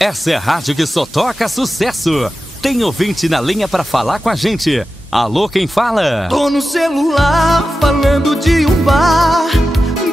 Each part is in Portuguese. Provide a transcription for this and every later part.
Essa é a rádio que só toca sucesso. Tem ouvinte na linha para falar com a gente. Alô, quem fala? Tô no celular falando de um bar.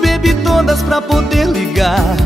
Bebi todas pra poder ligar.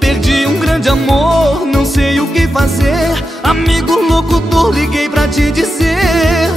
Perdi um grande amor, não sei o que fazer. Amigo locutor, liguei pra te dizer.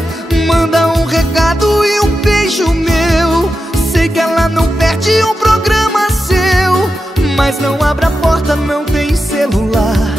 Manda um recado e um beijo meu. Sei que ela não perde um programa seu. Mas não abre a porta, não tem celular.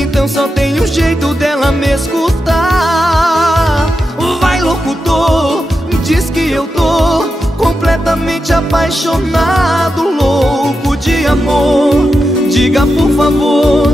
Então só tem um jeito dela me escutar. Vai, locutor, diz que eu tô completamente apaixonado, louco de amor. Diga por favor,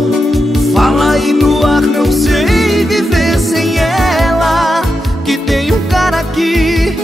fala aí no ar, não sei viver sem ela. Que tem um cara aqui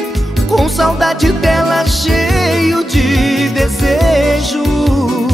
com saudade dela, cheio de desejos.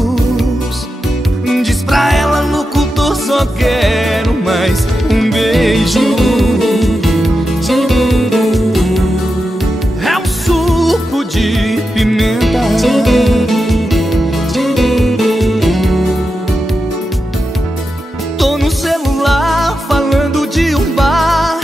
Só quero mais um beijo. É um suco de pimenta. Tô no celular falando de um bar.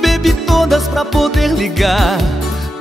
Bebi todas pra poder ligar.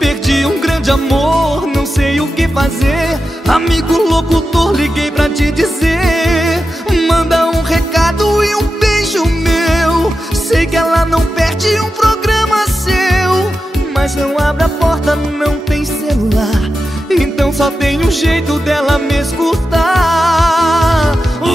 Perdi um grande amor, não sei o que fazer. Amigo locutor, liguei pra te dizer. Manda um recado e um beijo meu. Sei que ela não perde um programa seu. Mas não abre a porta, não tem celular. Então só tem um jeito dela me escutar.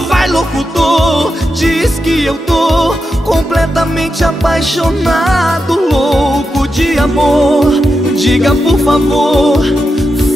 Vai, locutor, diz que eu tô completamente apaixonado, louco de amor. Diga por favor,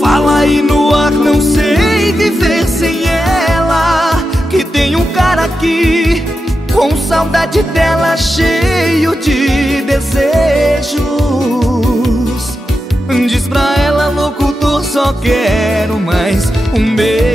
fala aí no ar, não sei viver sem ela. Que tem um cara aqui com saudade dela, cheio de desejos. Diz pra ela, locutor, só quero mais um beijo.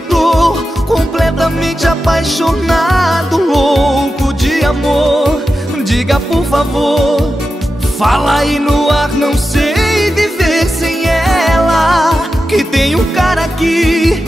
Tô completamente apaixonado, louco de amor. Diga por favor, fala aí no ar, não sei viver sem ela. Que tem um cara aqui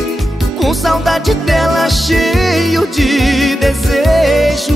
com saudade dela, cheio de desejos.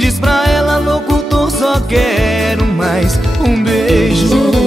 Diz pra ela, locutor, só quero mais um beijo.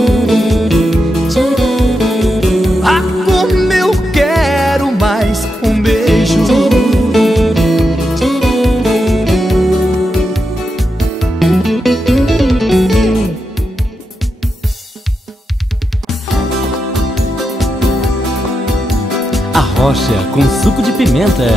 Rocha com suco de pimenta.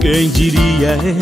Quem diria, hein?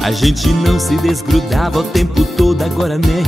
A gente não se desgrudava o tempo todo, agora nem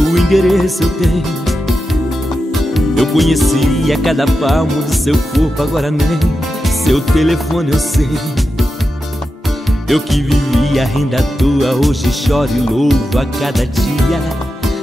o endereço eu tenho. Eu conhecia cada palmo do seu corpo, agora nem seu telefone eu sei. Eu que vivia renda à toa, hoje choro e louvo a cada dia.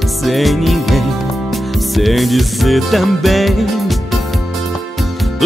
Sem ninguém, sem dizer também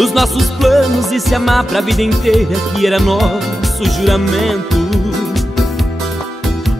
dos nossos planos e se amar pra vida inteira que era nosso juramento.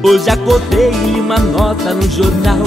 Hoje acordei uma nota no jornal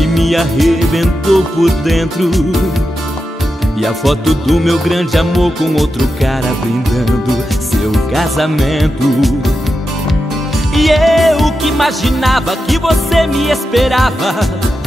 e me arrebentou por dentro. E a foto do meu grande amor com outro cara brindando seu casamento. E eu que imaginava que você me esperava,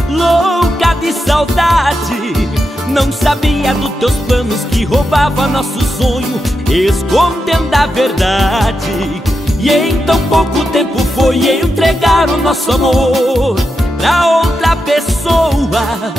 louca de saudade. Não sabia dos teus planos que roubava nosso sonho, escondendo a verdade. E em tão pouco tempo foi entregar o nosso amor pra outra pessoa.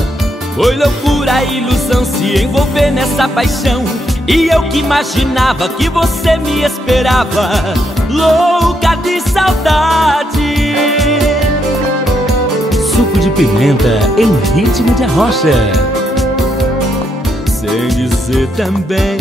Foi loucura e ilusão se envolver nessa paixão. E eu que imaginava que você me esperava, louca de saudade. Suco de pimenta em ritmo de arrocha. Sem dizer também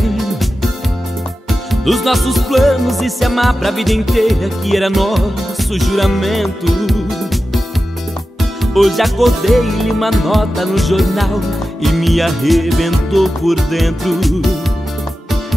dos nossos planos e se amar pra vida inteira que era nosso juramento. Hoje acordei e li uma nota no jornal e me arrebentou por dentro.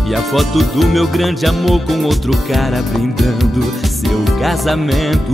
E a foto do meu grande amor com outro cara brindando seu casamento.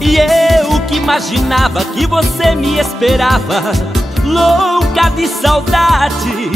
E eu que imaginava que você me esperava, louca de saudade.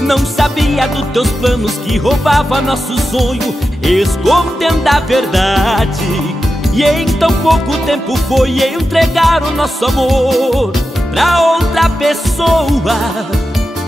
Não sabia dos teus planos que roubava nosso sonho, escondendo a verdade. E em tão pouco tempo foi entregar o nosso amor pra outra pessoa.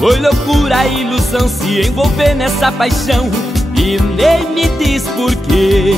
Foi loucura e ilusão se envolver nessa paixão e nem me diz porquê.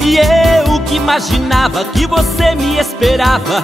E eu que imaginava que você me esperava,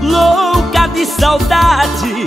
louca de saudade.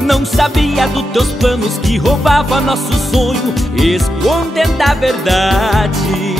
Não sabia dos teus planos que roubava nosso sonho, escondendo a verdade.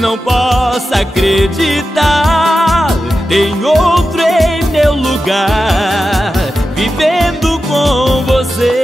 Não posso acreditar, tem outro em meu lugar, vivendo com você.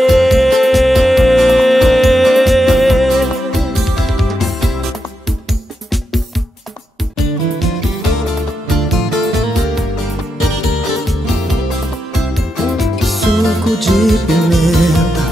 De pimenta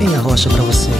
em a rocha pra você.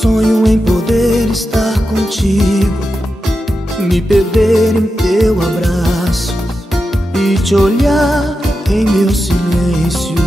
Sonho em poder estar contigo, me perder em teu abraço e te olhar em meu silêncio.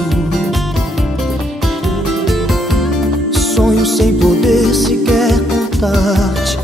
Sonho sem poder sequer contar-te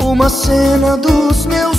uma cena dos meus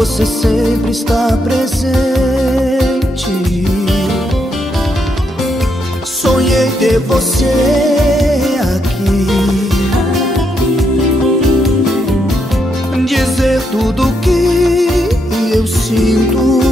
você sempre está presente. Sonhei ter você aqui, dizer tudo o que eu sinto.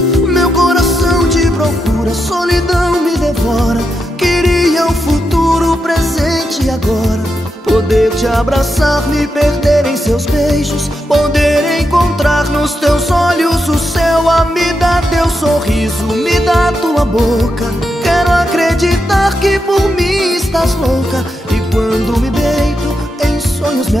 Meu coração te procura, solidão me devora. Queria um futuro presente agora. Poder te abraçar, me perder em seus beijos, poder encontrar nos teus olhos o céu, me dá teu sorriso, me dá tua boca. Quero acreditar que por mim estás louca. E quando me deito, em sonhos me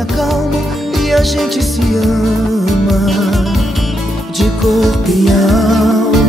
acalmo e a gente se ama de corpo e alma.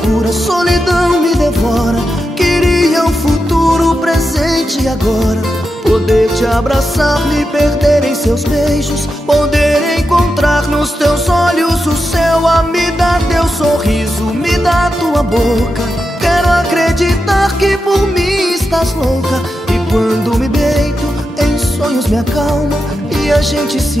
Procura, solidão me devora. Queria um futuro presente agora. Poder te abraçar, me perder em seus beijos. Poder encontrar nos teus olhos o céu. A me dar teu sorriso, me dá tua boca. Quero acreditar que por mim estás louca. E quando me deito, em sonhos me acalma e a gente se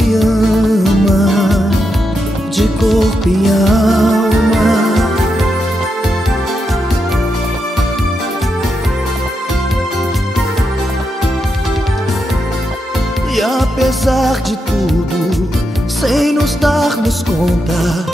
ama de corpo e alma. Apesar de tudo, sem nos darmos conta,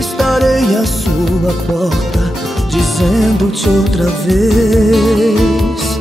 estarei à sua porta, dizendo-te outra vez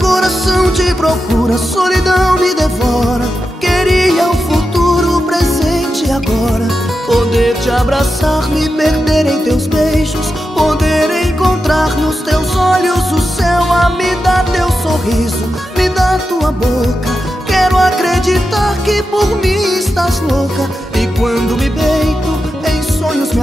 coração te procura, solidão me devora. Queria um futuro presente agora. Poder te abraçar, me perder em teus beijos. Poder encontrar nos teus olhos o céu. A me dar teu sorriso, me dá tua boca. Quero acreditar que por mim estás louca. E quando me deito, em sonhos me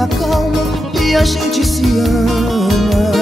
acalma. E a gente se ama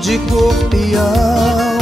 de corpo e alma.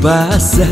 Passa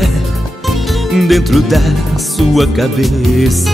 dentro da sua cabeça.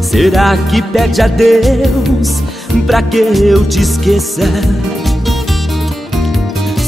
Será que pede a Deus pra que eu te esqueça?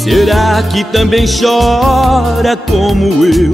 Será que também chora como eu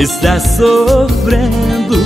está sofrendo?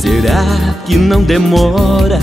Será que não demora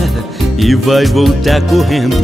e vai voltar correndo?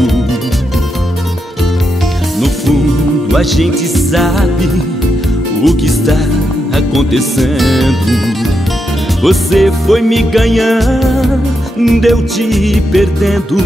No fundo a gente sabe o que está acontecendo. Você foi me ganhando, eu te perdendo.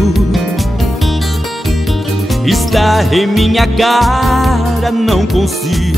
Está em minha cara, não consigo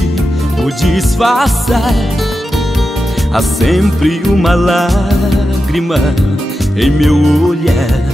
disfarçar. Há sempre uma lágrima em meu olhar.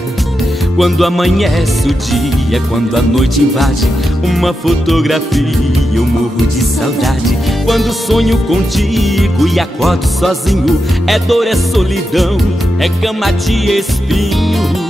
Quando amanhece o dia, quando a noite invade uma fotografia, eu morro de saudade. Quando sonho contigo e acordo sozinho, é dor, é solidão, é cama de espinhos.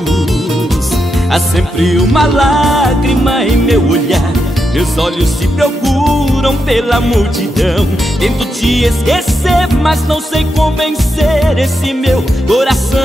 Há sempre uma lágrima em meu olhar Meus olhos se procuram pela multidão Tento te esquecer, mas não sei convencer esse meu coração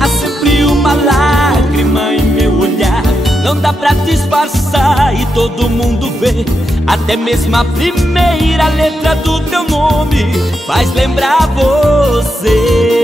Há sempre uma lágrima em meu olhar Não dá pra disfarçar e todo mundo vê. Até mesmo a primeira letra do teu nome Faz lembrar você.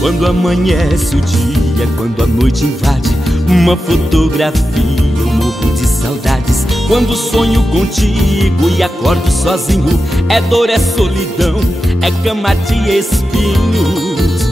Quando amanhece o dia, quando a noite invade Uma fotografia, eu morro de saudades. Quando sonho contigo e acordo sozinho É dor, é solidão, é cama de espinhos.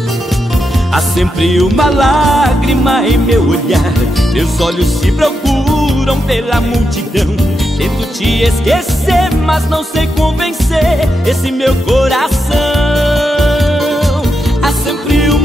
Há sempre uma lágrima em meu olhar. Meus olhos se procuram pela multidão. Tento te esquecer, mas não sei convencer Esse meu coração.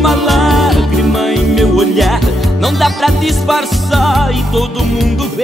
Uma lágrima em meu olhar Não dá pra disfarçar e todo mundo vê.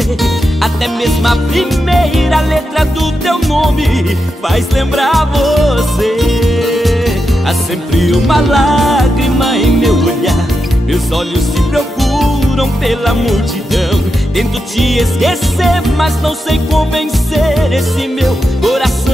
Até mesmo a primeira letra do teu nome Faz lembrar você. Há sempre uma lágrima em meu olhar. Meus olhos se procuram pela multidão. Tento te esquecer, mas não sei convencer esse meu coração.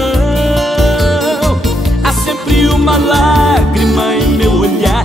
Há sempre uma lágrima em meu olhar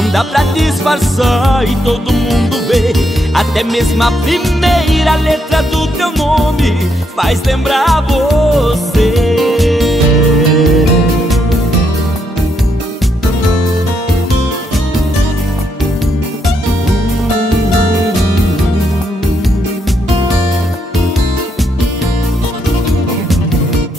não dá pra disfarçar e todo mundo vê. Até mesmo a primeira letra do teu nome Faz lembrar você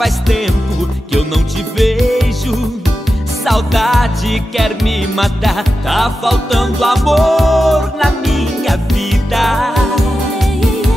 faz tempo que eu não te vejo. Saudade quer me matar Tá faltando amor na minha vida.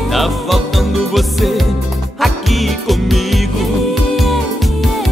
Tá faltando você aqui comigo.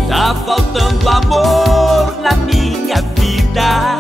Tá faltando amor na minha vida.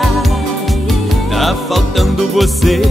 Tá faltando você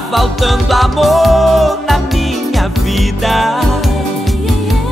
Tá faltando amor na minha vida.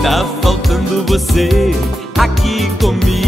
Tá faltando você aqui comigo.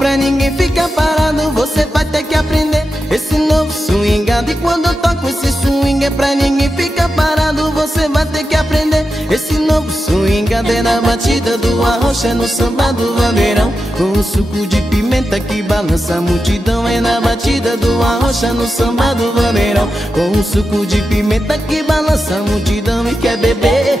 É pra ninguém ficar parado Você vai ter que aprender. Esse novo swingado É na batida do arrocha no samba do bandeirão Com o suco de pimenta que balança a multidão É na batida do arrocha no samba do bandeirão Com o suco de pimenta que balança a multidão E quer beber.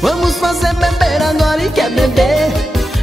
Vamos fazer beber agora e quer beber.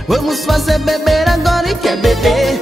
Vamos fazer beber agora e quer beber.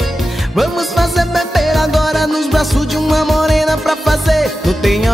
Vamos fazer beber agora nos braços de uma fazer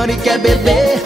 Hora e quer beber.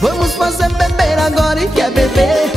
Vamos fazer beber agora e quer beber.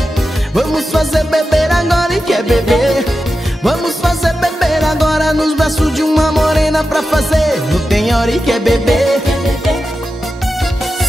Vamos fazer beber agora e quer beber. Vamos fazer beber agora nos braços de uma morena pra fazer. Não tem hora e quer beber Quer beber.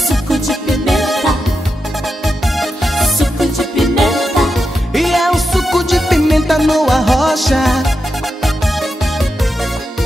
Suco de pimenta. Suco de pimenta. E é o suco de pimenta no arrocha.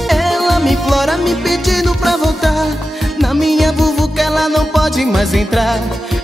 Ela me implora me pedindo pra voltar pode mais entrar.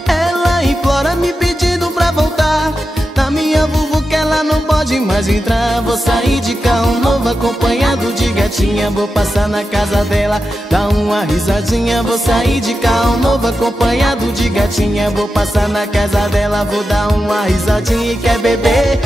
Ela implora me pedindo pra voltar. Na minha buvuca ela não pode mais entrar. Vou sair de carro novo acompanhado de gatinha. Vou passar na casa dela, dar uma risadinha. Vou sair de carro novo acompanhado de gatinha. Vou passar na casa dela, vou dar uma risadinha. E quer beber?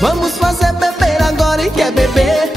Vamos fazer beber agora e quer beber?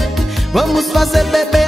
Vamos fazer beber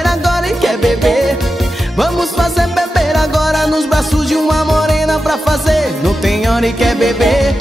hora e quer beber.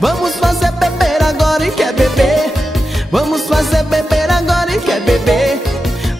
Vamos fazer beber agora e quer beber. Vamos fazer beber agora e quer beber.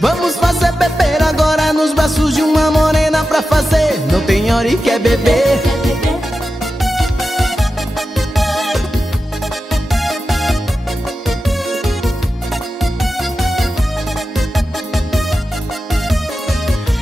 Vamos fazer beber agora nos braços de uma morena pra fazer. Não tem hora e Quer beber.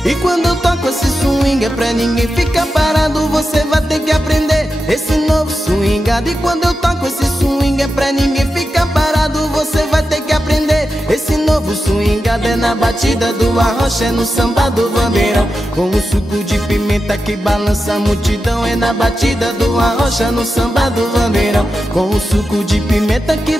E quando eu toco esse swing é pra ninguém ficar parado Você vai ter que aprender esse novo swingado E quando eu toco esse swing é pra ninguém ficar parado Você vai ter que aprender. Esse novo swingado É na batida do arrocha, é no samba do bandeirão. Com o suco de pimenta que balança a multidão É na batida do arrocha, no samba do bandeirão. Com o suco de pimenta que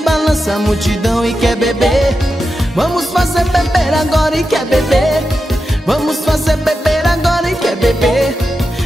balança a multidão E quer beber. Vamos fazer beber agora e quer beber. Vamos fazer beber agora e quer beber.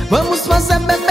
Vamos fazer beber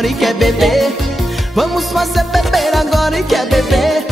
Hora e quer beber. Vamos fazer beber agora e quer beber.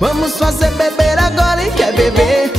Vamos fazer beber agora e quer beber.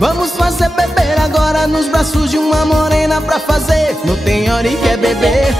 Vamos fazer beber agora nos braços de uma morena pra fazer. Não tem hora e quer beber.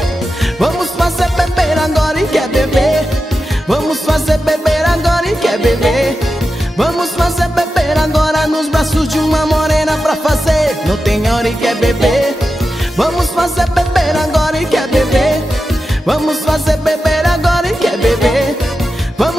Vamos fazer beber agora e quer beber. Vamos fazer beber agora e quer beber. Vamos fazer beber agora nos braços de uma morena pra fazer. Não tem hora e quer beber. Vamos fazer beber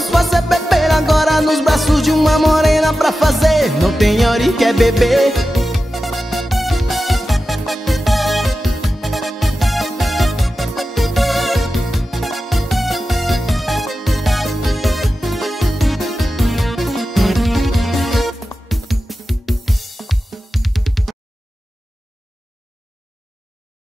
Vamos fazer beber agora nos braços de uma morena pra fazer. Não tem hora e quer beber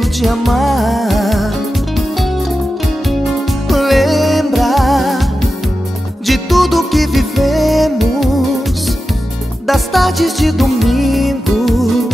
medo de amar Lembra De tudo que vivemos Das tardes de domingo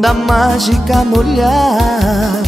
Da mágica no olhar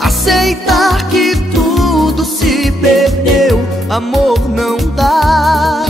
Aceitar que tudo se perdeu, amor não dá.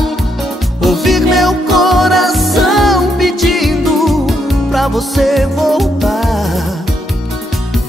Ouvir meu coração você voltar.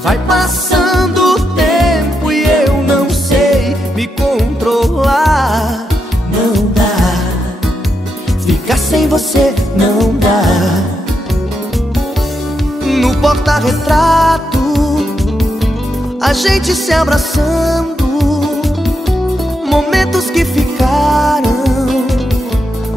Vai passando o tempo e eu não sei me controlar. Não dá, ficar sem você não dá. No porta-retrato a gente se abraçando Momentos que ficaram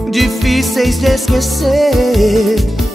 Difíceis de esquecer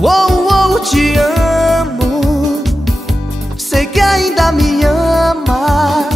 Uou, uou, te amo. Sei que ainda me ama.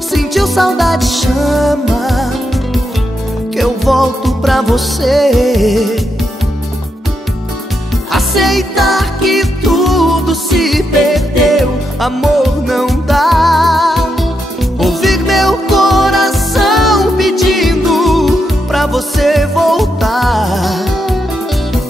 Sentiu saudade, chama Que eu volto pra você. Aceitar que tudo se perdeu Amor não dá. Ouvir meu coração pedindo Pra você voltar.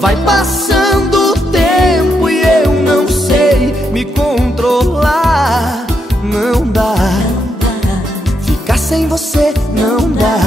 Vai passando me controlar. Não dá. Ficar sem você não dá.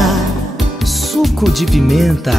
Suco de pimenta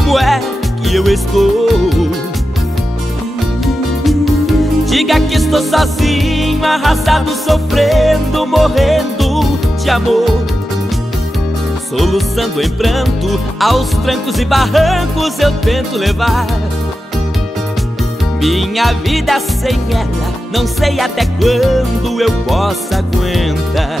vida sem ela, não sei até quando eu possa aguentar.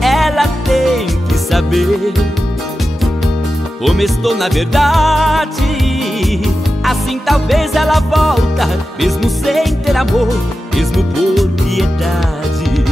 Ela tem que saber como estou na verdade. Assim talvez ela volta, mesmo sem ter amor, mesmo por piedade.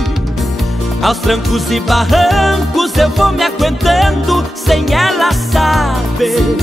Aos trancos e barrancos eu vou me aguentando sem ela saber.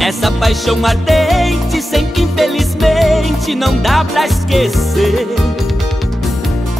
Essa paixão ardente, infelizmente não dá pra esquecer.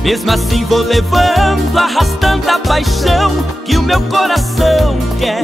Mesmo assim vou levando, arrastando a paixão que o meu coração quer.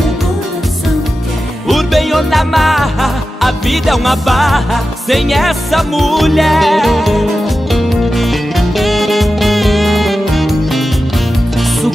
Por bem ou na marra, a vida é uma barra sem essa mulher.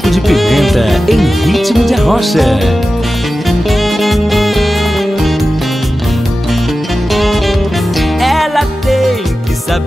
de pimenta em ritmo de arrocha.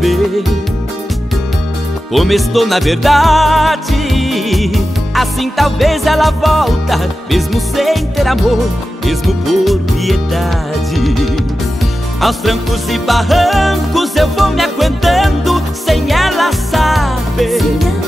Saber como estou na verdade. Assim talvez ela volta, mesmo sem ter amor, mesmo por piedade. Aos trancos e barrancos eu vou me aguentando sem ela saber. Sem ela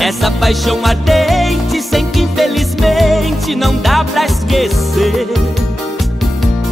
essa paixão ardente, sem que infelizmente não dá pra esquecer.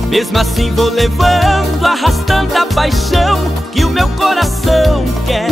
Mesmo assim vou levando, arrastando a paixão que o meu coração quer.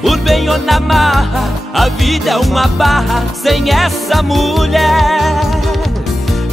Por bem ou na marra, a vida é uma barra sem essa mulher.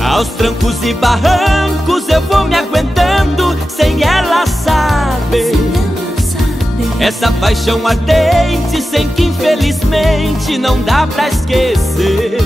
Aos trancos e barrancos eu vou me aguentando sem ela saber. Essa paixão ardente, sem que infelizmente não dá pra esquecer.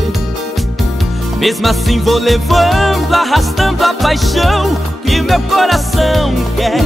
Mesmo assim vou levando, arrastando a paixão que meu coração quer.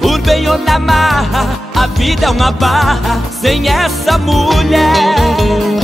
Por bem ou na marra, a vida é uma barra sem essa mulher.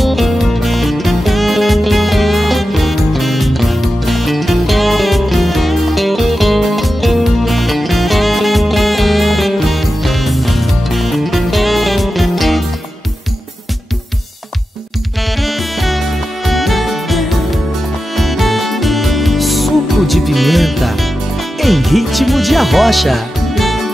Arrocha.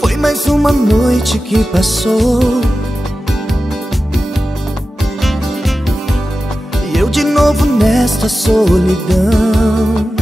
Foi mais uma noite que passou. E eu de novo nesta solidão.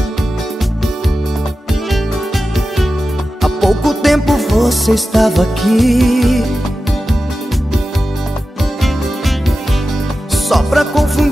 Há pouco tempo você estava aqui.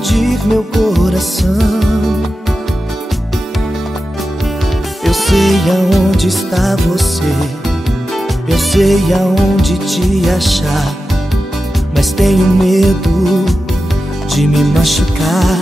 Confundir meu coração. Eu sei aonde está você Eu sei aonde te achar Mas tenho medo de me machucar.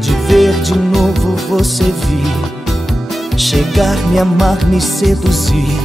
De ver de novo você vir Chegar, me amar, me seduzir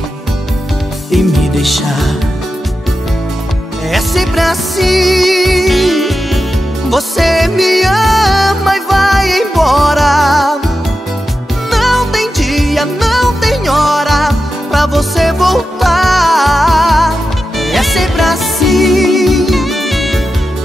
E me deixar Você me ama e vai embora. Não tem dia, não tem hora Pra você voltar. É sempre assim.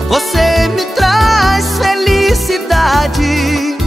Você me traz felicidade.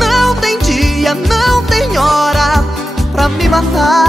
Não tem dia, não tem hora Pra me matar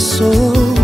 passou.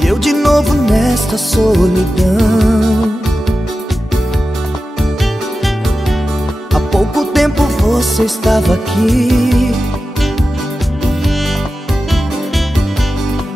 E eu de novo nesta solidão. Há pouco tempo você estava aqui.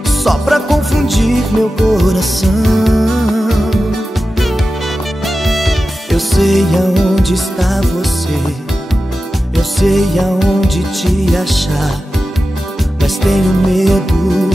Só pra confundir meu coração. Eu sei aonde está você sei aonde te achar, mas tenho medo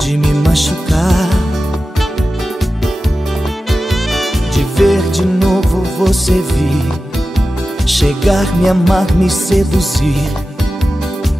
de me machucar. De ver de novo você vir, chegar, me amar, me seduzir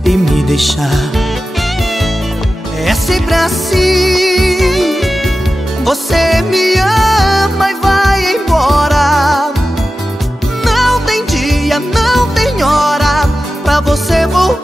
e me deixar. É sempre assim, você me ama. você voltar.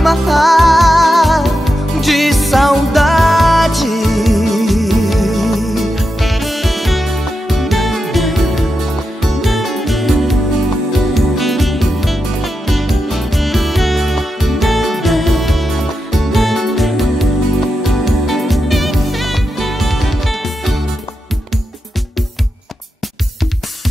my heart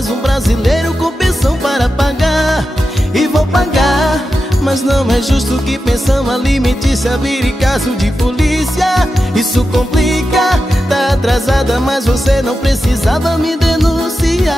mais um brasileiro com pensão para pagar. E vou pagar mas não é justo que pensão alimentícia vire caso de polícia. Isso complica, tá atrasada Mas você não precisava me denunciar.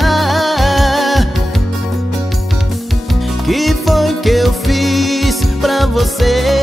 Que foi que eu fiz pra você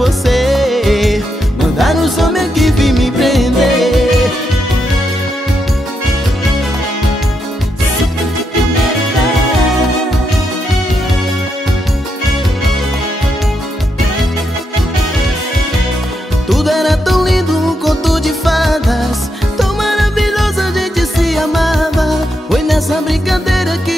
você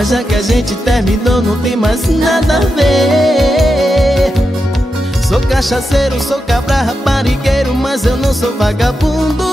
Mas já que a gente terminou não tem mais nada a ver. Sou cachaceiro, sou cabra raparigueiro Mas eu não sou vagabundo.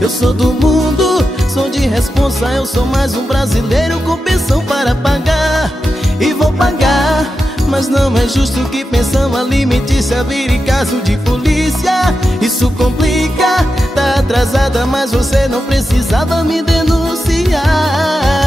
Eu sou do mundo, sou de responsa Eu sou mais um brasileiro com pensão para pagar. E vou pagar mas não é justo que pensão alimentícia vire caso de polícia. Isso complica, tá atrasada Mas você não precisava me denunciar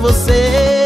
você.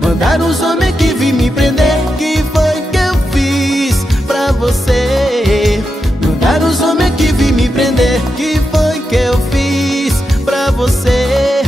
Mandar os homens que vim me prender Que foi que eu fiz pra você. Mandar os homens que vim me prender Que foi que eu fiz pra você.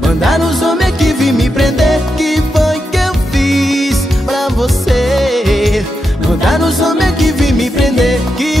Mandar os homens que vim me prender Que foi que eu fiz pra você. Mandar os homens que vim me prender que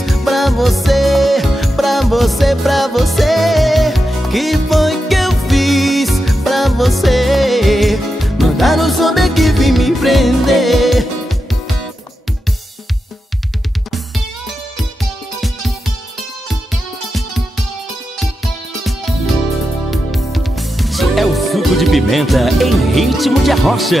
ritmo de arrocha.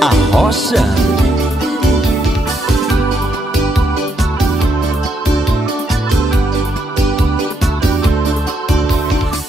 Arrocha.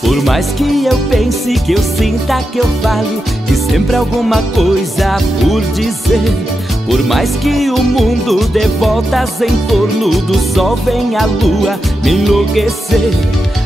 Por mais que eu pense, que eu sinta, que eu fale Que sempre alguma coisa por dizer Por mais que o mundo dê voltas em torno do sol Vem a lua me enlouquecer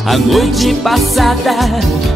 A noite passada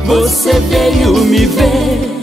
você veio me ver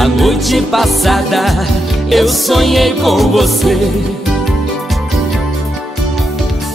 A noite passada eu sonhei com você.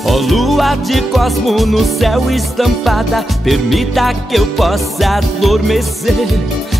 Ó lua de cosmo no céu estampada Permita que eu possa adormecer.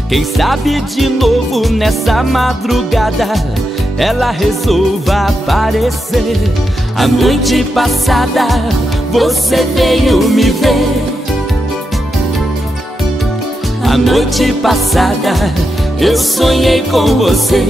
Quem sabe de novo nessa madrugada Ela resolva aparecer. A noite passada você veio me ver. A noite passada eu sonhei com você.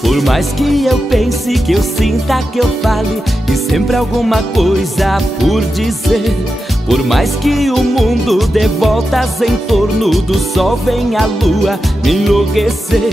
Por mais que eu pense, que eu sinta, que eu fale E sempre alguma coisa por dizer Por mais que o mundo dê voltas em torno do sol Vem a lua me enlouquecer.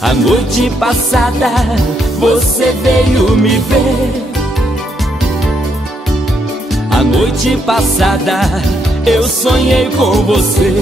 A noite passada você veio me ver. A noite passada eu sonhei com você.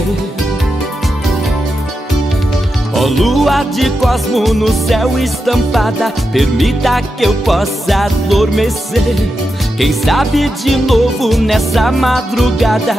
Ó lua de cosmo no céu estampada Permita que eu possa adormecer Quem sabe de novo nessa madrugada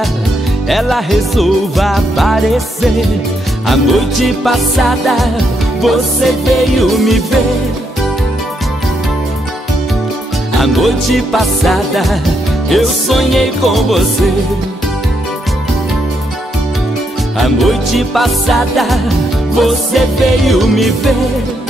Ela resolva aparecer. A noite passada você veio me ver. A noite passada eu sonhei com você. A noite passada você veio me ver.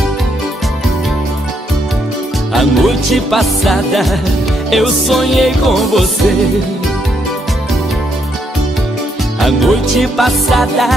A noite passada eu sonhei com você. A noite passada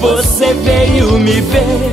você veio me ver.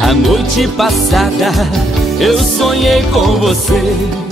A noite passada eu sonhei com você.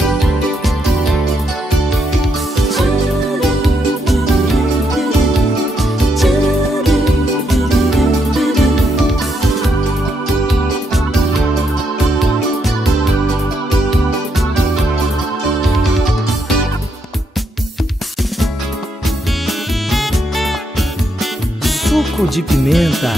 De pimenta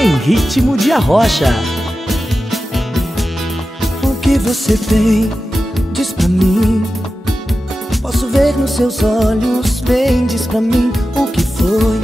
em ritmo de arrocha. O que você tem? Diz pra mim. Posso ver nos seus olhos, vem, diz pra mim o que foi.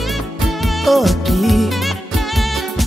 Tô aqui.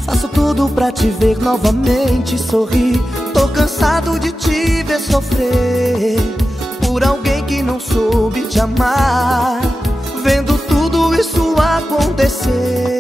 Faço tudo pra te ver novamente sorrir. Tô cansado de te ver sofrer por alguém que não soube te amar. Vendo tudo isso acontecer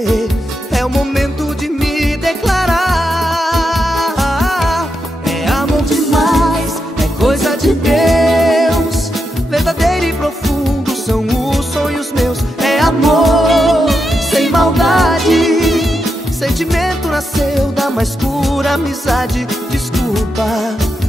mais pura amizade. Desculpa,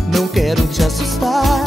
não quero te assustar.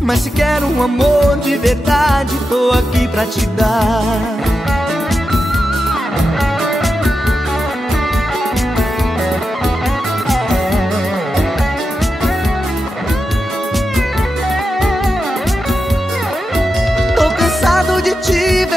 Mas se quero um amor de verdade, tô aqui pra te dar.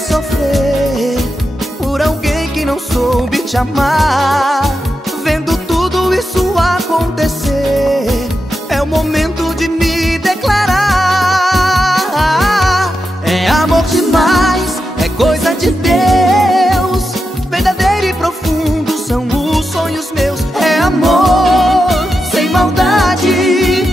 sofrer por alguém que não soube te amar.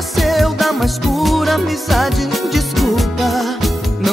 Nasceu da mais pura amizade. Desculpa.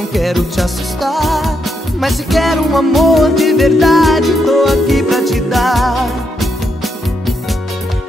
Quero te assustar Mas se quero um amor de verdade Tô aqui pra te dar.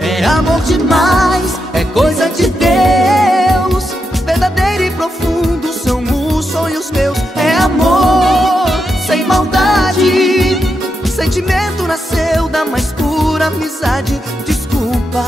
É amor demais, é coisa de Deus. Verdadeiro e profundo são os sonhos meus. É amor sem maldade. Sentimento nasceu da mais pura amizade Desculpa,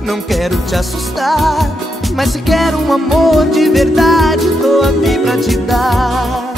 não quero te assustar mas se quer um amor de verdade, tô aqui pra te dar.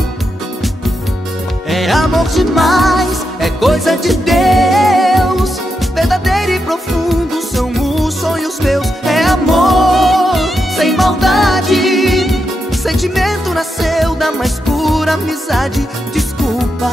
É amor demais, é coisa de Deus. Verdadeiro e profundo são os sonhos meus. É amor sem maldade. Sentimento nasceu da mais pura amizade. Desculpa,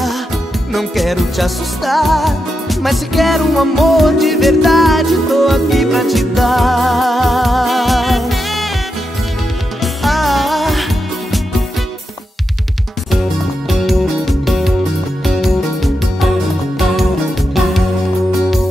não quero te assustar. Mas se quer um amor de verdade, tô aqui pra te dar.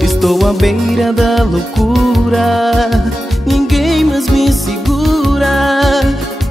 Estou à beira da loucura Ninguém mais me segura.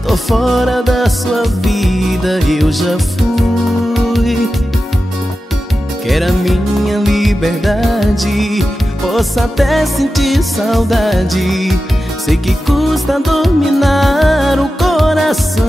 Tô fora da sua vida Eu já fui A minha liberdade. Posso até sentir saudade. Sei que custa dominar o coração.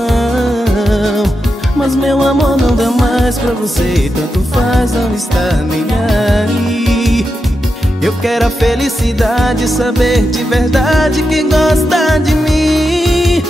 Mas meu amor não dá mais pra você. Tanto faz, não está nem aí. Eu quero a felicidade, saber de verdade quem gosta de mim.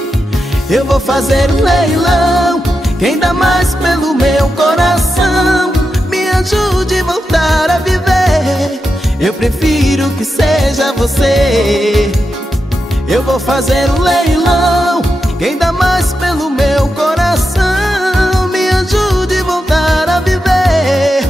Eu vou fazer um leilão, quem dá mais pelo meu coração ajude a voltar a viver. Eu prefiro que seja você. Eu vou fazer um leilão, quem dá mais pelo meu coração? Me ajude a voltar a viver.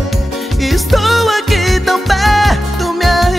Estou aqui tão perto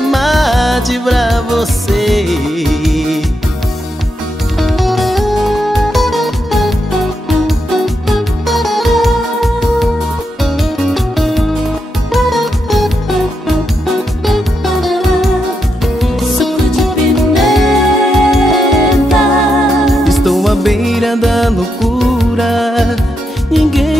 mate pra você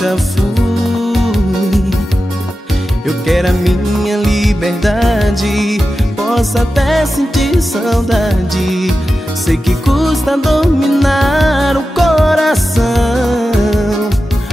já fui. Eu quero a minha liberdade. Posso até sentir saudade. Sei que custa dominar o coração.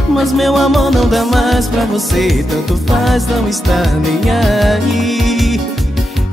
Mas meu amor não dá mais pra você. Tanto faz, não está nem aí.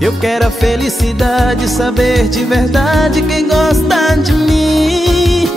Eu quero a felicidade, saber de verdade quem gosta de mim.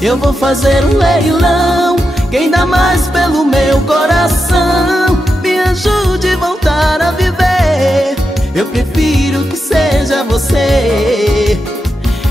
Eu vou fazer um leilão, quem dá mais pelo meu coração. Me ajude a voltar a viver. Eu prefiro que seja você.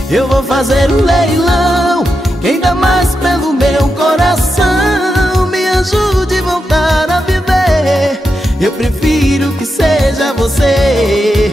Eu vou fazer um leilão, quem dá mais pelo meu coração. Me ajude a voltar a viver. Eu prefiro que seja você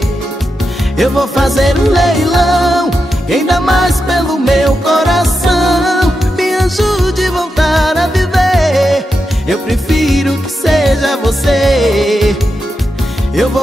Eu vou fazer um leilão Quem dá mais pelo meu coração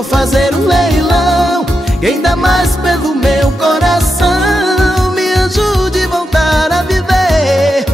vou fazer um leilão Quem dá mais pelo meu coração. Me ajude a voltar a viver.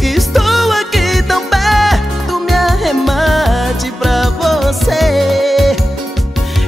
Estou aqui tão perto, me arremate pra você.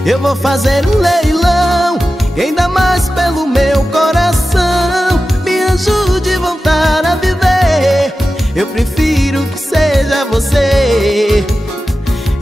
Eu vou fazer um leilão Quem dá mais pelo meu coração. Me ajude a voltar a viver. Eu prefiro que seja você.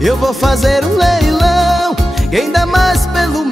Eu vou fazer um leilão Quem dá mais pelo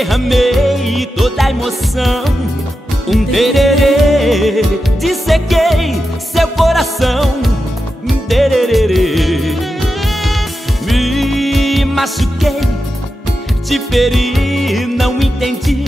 derramei toda a emoção. Um tererê, dissequei seu coração. Um tererê, me machuquei, te feri, não entendi.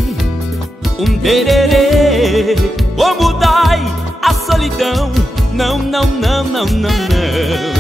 Um tererê, como dói a solidão. Não, não, não, não, não, não.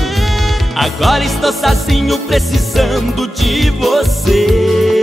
Agora estou sozinho precisando de você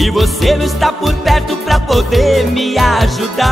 E você não está por perto pra poder me ajudar.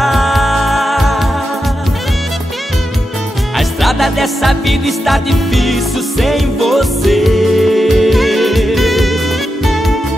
A estrada dessa vida está difícil sem você.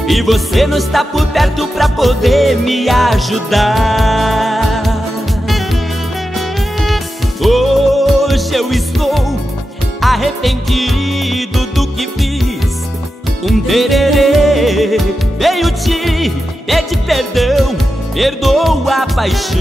E você não está por perto pra poder me ajudar. Hoje eu estou arrependido do que fiz. Um tererê veio te pedir perdão Perdoa a paixão.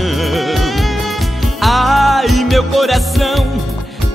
Ai, meu coração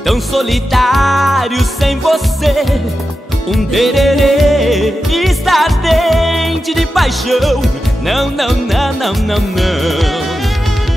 tão solitário sem você. Um tererê está ardente de paixão. Não, não, não, não, não, não.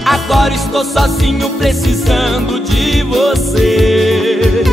Agora estou sozinho precisando de você.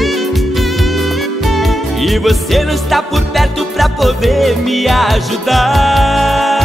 E você não está por perto pra poder me ajudar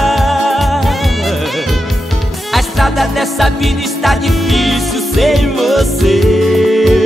estrada dessa vida está difícil sem você.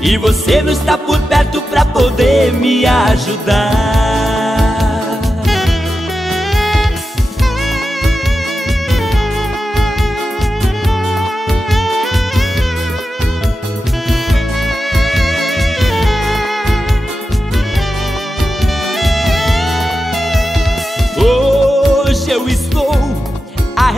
E você não está por perto pra poder me ajudar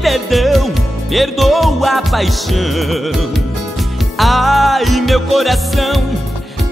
perdão Perdoa a paixão. Ai, meu coração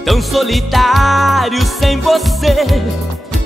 tão solitário sem você.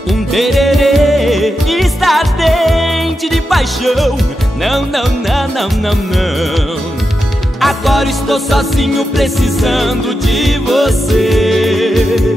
Um tererê está ardente de paixão. Não, não, não, não, não, não. Agora estou sozinho precisando de você.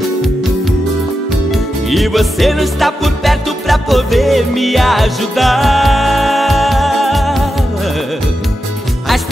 E você não está por perto pra poder me ajudar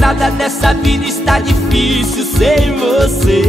estrada vida está difícil sem você.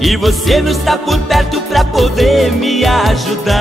E você não está por perto pra poder me ajudar.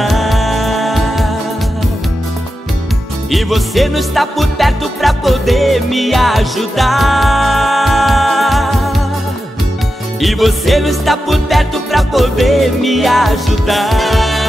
E você não está por perto pra poder me ajudar. E você não está por perto pra poder me ajudar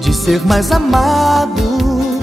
de ser mais amado,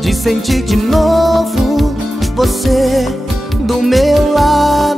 de sentir de novo você do meu lado.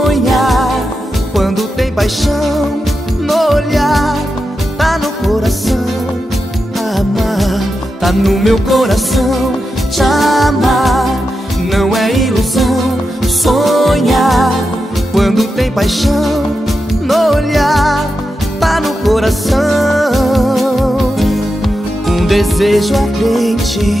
Desejo ardente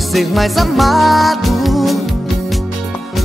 ser mais amado,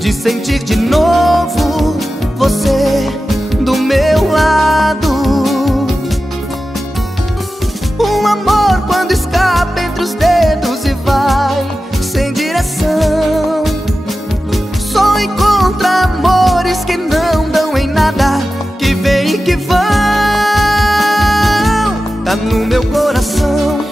de sentir de novo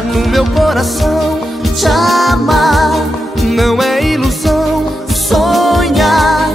Tá no meu coração te amar. Não é ilusão sonhar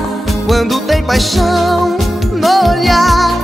quando tem paixão no olhar.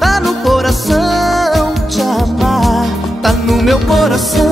Tá no coração te amar. Tá no meu coração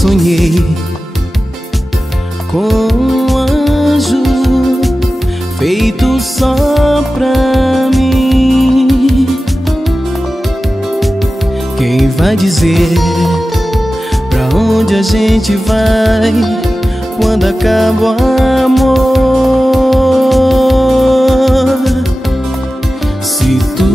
所以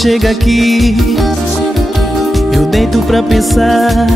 chega aqui, eu deito pra pensar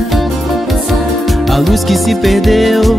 a luz que se perdeu.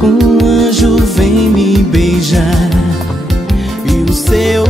Um anjo vem me beijar e o seu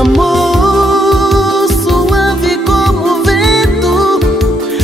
amor suave como vento,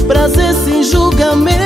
prazer sem julgamento.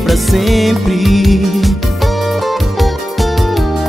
Pra sempre.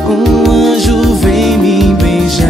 Um anjo vem me beijar.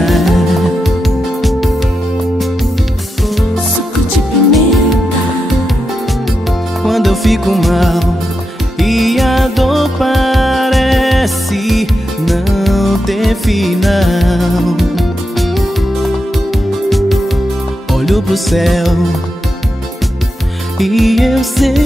Suco de pimenta. Quando eu fico mal E a dor parece não ter final. Olho pro céu e eu sei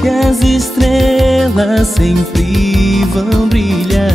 que as estrelas sempre vão brilhar.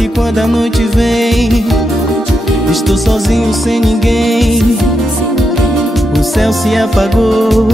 E quando a noite vem Estou sozinho sem ninguém. O céu se apagou.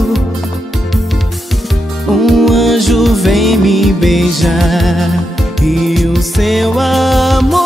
Um anjo vem me beijar E o seu amor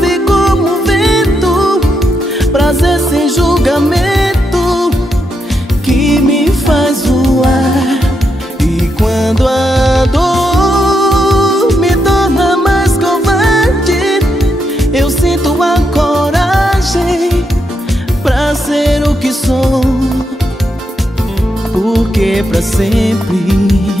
sempre